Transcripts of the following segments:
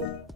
Mashkina.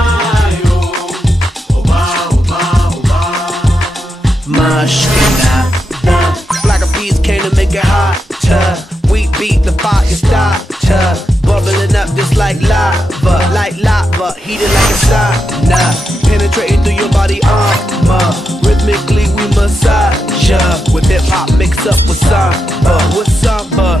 Make hotter. We beat the fire starter. Bubbling up just like lava, like lava, heated like a sauna. Penetrating through your body armor. Rhythmically we massage ya. With hip hop mixed up with samba, with samba.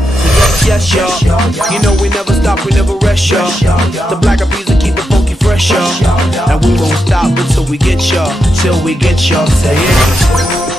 So yes, yes, y'all. You know we never stop, we never rest, y'all. The black peas will keep it funky fresh, y'all. And we won't stop until we get y'all, till we get y'all. Say it.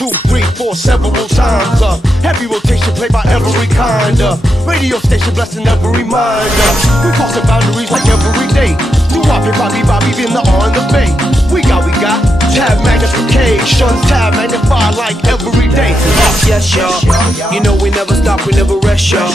Two, three, four, several times. Uh, heavy rotation played by every kind. Uh, radio station blessing every mind. Uh, we crossing boundaries like every day. New Bobby, Bobby, Bobby, been the on the bay. We got, we got tab magnification, tab magnified like every day. Uh, Yes, y'all. You know we never stop, we never rest, y'all.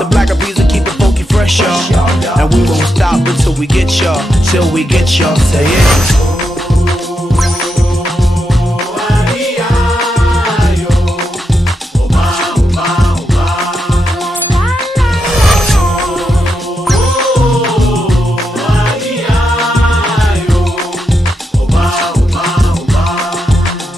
The black of will keep it funky fresh, y'all. And we won't stop until we get y'all, till we get y'all. Say it.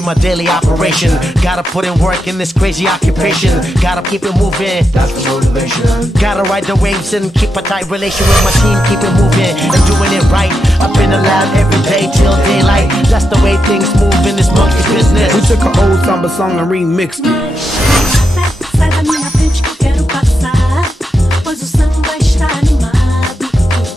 Be my daily operation. Gotta put in work in this crazy occupation. Gotta keep it moving. That's the motivation. Gotta ride the waves and keep a tight relation with my team. Keep it moving and doing it right. I've been lab every day till daylight. That's the way things move in this monkey business. We took an old samba song and remixed it.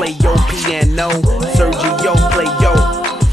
Play your piano. Sergio play yo.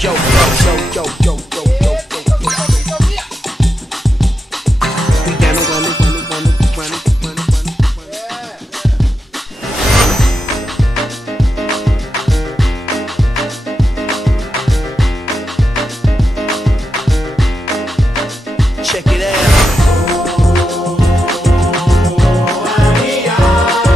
Yo, yo, yo, yo, yo.